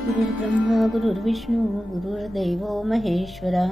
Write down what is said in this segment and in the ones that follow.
गुरुर्ब्रह्मा गुरुर्विष्णू गुरुर्दैव महेश्वरा.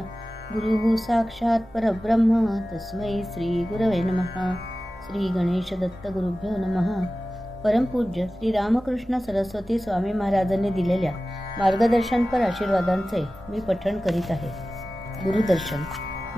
गुरुः साक्षात परब्रह्म. तस्मै श्री गुरवे नमः. श्री गणेश दत्त गुरुभ्यो नमः. परमपूज्य श्री रामकृष्ण सरस्वती स्वामी महाराजांनी दिलेल्या मार्गदर्शनपर आशीर्वादांचे मी पठण करीत आहे. गुरुदर्शन.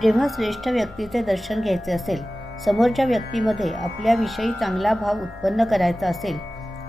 जेव्हा श्रेष्ठ व्यक्तीचे दर्शन घ्यायचे असेल समोरच्या व्यक्तीमध्ये आपल्याविषयी चांगला भाव उत्पन्न करायचा असेल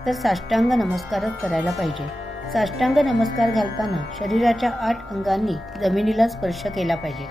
तर साष्टांग नमस्कारच करायला पाहिजे. साष्टांग नमस्कार घालताना शरीराच्या आठ अंगांनी जमिनीला स्पर्श केला पाहिजे.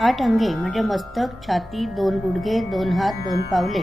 आठ अंगे म्हणजे मस्तक छाती दोन गुडघे दोन हात दोन पावले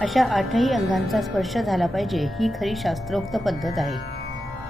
अशा आठही अंगांचा स्पर्श झाला पाहिजे ही खरी शास्त्रोक्त पद्धत आहे.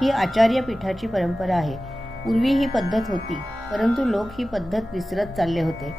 ही आचार्य पीठाची परंपरा आहे. पूर्वी ही पद्धत होती परंतु लोक ही पद्धत विसरत चालले होते.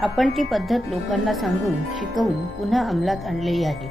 आपण ती पद्धत लोकांना सांगून शिकवून पुन्हा अंमलात आणलेली आहे.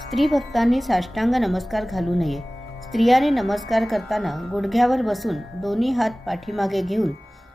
स्त्री भक्तांनी साष्टांग नमस्कार घालू नये. स्त्रियाने नमस्कार करताना गुडघ्यावर बसून दोन्ही हात पाठीमागे घेऊन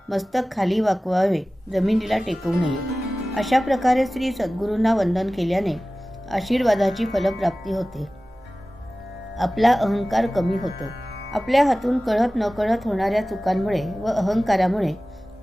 मस्तक खाली वाकवावे जमिनीला टेकवू नये. अशा प्रकारे श्री सद्गुरूंना वंदन केल्याने आशीर्वादाची फलप्राप्ती होते. आपला अहंकार कमी होतो. आपल्या हातून कळत नकळत होणाऱ्या चुकांमुळे व अहंकारामुळे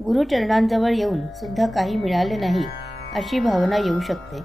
गुरुचरणांजवळ येऊन सुद्धा काही मिळाले नाही अशी भावना येऊ शकते.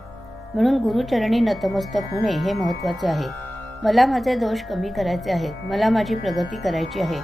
म्हणून गुरुचरणी नतमस्तक होणे हे महत्त्वाचे आहे. मला माझे दोष कमी करायचे आहेत. मला माझी प्रगती करायची आहे.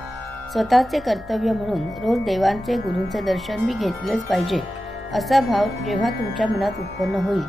स्वतःचे कर्तव्य म्हणून रोज देवांचे गुरूंचे दर्शन मी घेतलेच पाहिजे असा भाव जेव्हा तुमच्या मनात उत्पन्न होईल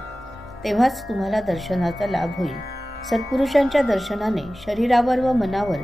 तेव्हाच तुम्हाला दर्शनाचा लाभ होईल. सत्पुरुषांच्या दर्शनाने शरीरावर व मनावर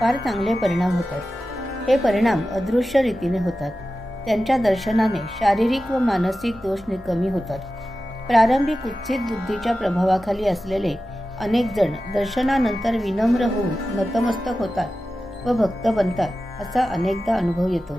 फार चांगले परिणाम होतात. हे परिणाम अदृश्य रीतीने होतात. त्यांच्या दर्शनाने शारीरिक व मानसिक दोष कमी होतात. प्रारंभिक कुत्सित बुद्धीच्या प्रभावाखाली असलेले अनेक जण दर्शनानंतर विनम्र होऊन नतमस्तक होतात व भक्त बनतात असा अनेकदा अनुभव येतो.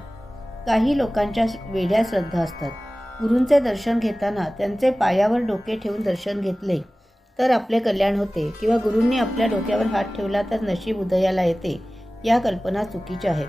काही लोकांच्या वेड्या श्रद्धा असतात. गुरूंचे दर्शन घेताना त्यांचे पायावर डोके ठेवून दर्शन घेतले तर आपले कल्याण होते किंवा गुरूंनी आपल्या डोक्यावर हात ठेवला तर नशीब उदयाला येते या कल्पना चुकीच्या आहेत.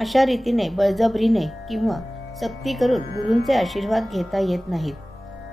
अशा रीतीने बळजबरीने किंवा सक्ती करून गुरूंचे आशीर्वाद घेता येत नाहीत.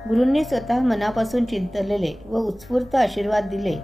गुरूंनी स्वतः मनापासून चिंतलेले व उत्स्फूर्त आशीर्वाद दिले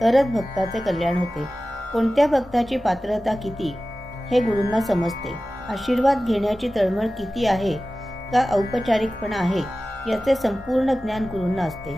तरच भक्ताचे कल्याण होते. कोणत्या भक्ताची पात्रता किती हे गुरूंना समजते. आशीर्वाद घेण्याची तळमळ किती आहे का औपचारिकपणा आहे याचे संपूर्ण ज्ञान गुरूंना असते.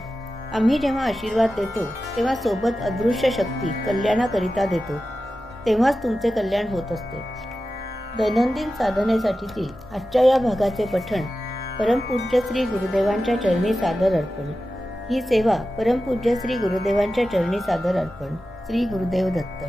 आम्ही जेव्हा आशीर्वाद देतो तेव्हा सोबत अदृश्य शक्ती कल्याणाकरिता देतो. तेव्हाच तुमचे कल्याण होत असते. दैनंदिन साधनेसाठीची आजच्या या भागाचे पठण परमपूज्य श्री गुरुदेवांच्या चरणी सादर अर्पण. ही सेवा परमपूज्य श्री गुरुदेवांच्या चरणी सादर अर्पण. श्री गुरुदेव दत्त.